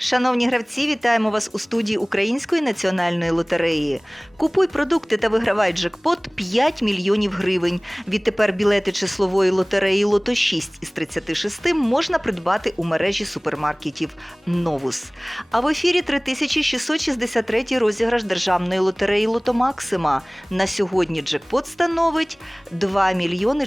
Шановні гравці, вітаємо вас у студії Української національної лотереї. Купуй продукти та вигравай джекпот 5 мільйонів гривень. Відтепер білети числової лотереї Лото 6 із 36 можна придбати у мережі супермаркетів Новус. А в ефірі 3663 розіграш державної лотереї Лото Максима. На сьогодні джекпот становить 2 мільйони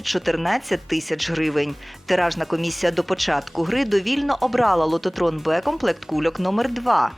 14 тисяч гривень. Тиражна комісія до початку гри довільно обрала лототрон Б комплект кульок номер 2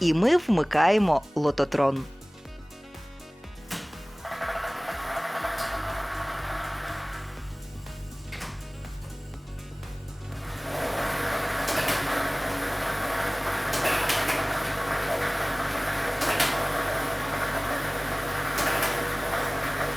І ми вмикаємо лототрон.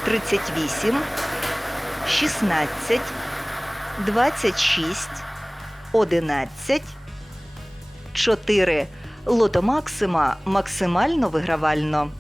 Тридцять вісім, шістнадцять, двадцять шість, одинадцять. 4. Лото Максима максимально вигравально.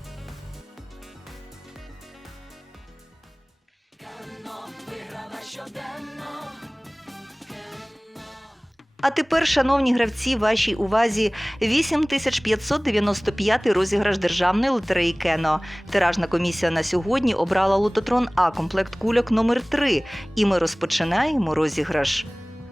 А тепер, шановні гравці, вашій увазі 8595 розіграш державної лотереї Кено. Тиражна комісія на сьогодні обрала лототрон А комплект кульок номер 3 І ми розпочинаємо розіграш.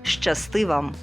Щасти вам!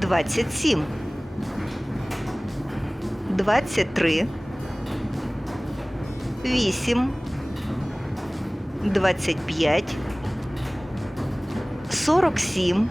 27, 23, 8, 25, 47,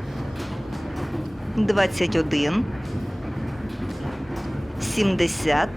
21, 70,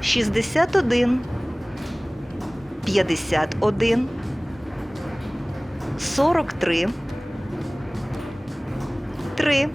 61, 51, 43, три.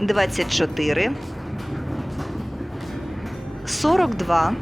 Двадцять чотири. Сорок два.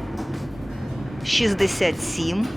Шістдесят сім.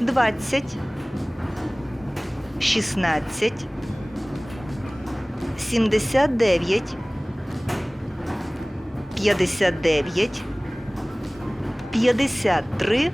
Двадцять. Шістнадцять. Сімдесят дев'ять. П'ятдесят дев'ять. П'ятдесят три.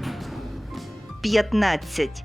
П'ятнадцять.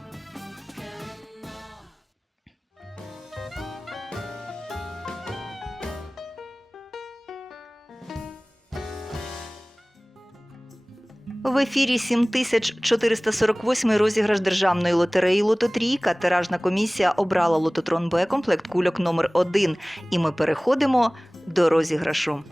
В ефірі 7448 розіграш державної лотереї Лототрійка. Тиражна комісія обрала лототрон Б комплект кульок номер 1 І ми переходимо до розіграшу.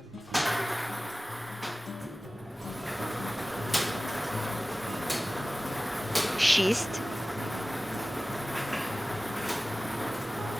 Шість.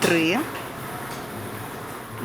Три.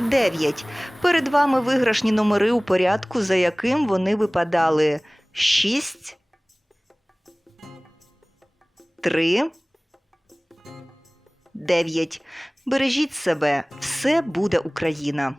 Дев'ять. Перед вами виграшні номери у порядку, за яким вони випадали. 6, 3, 9. Бережіть себе, все буде Україна.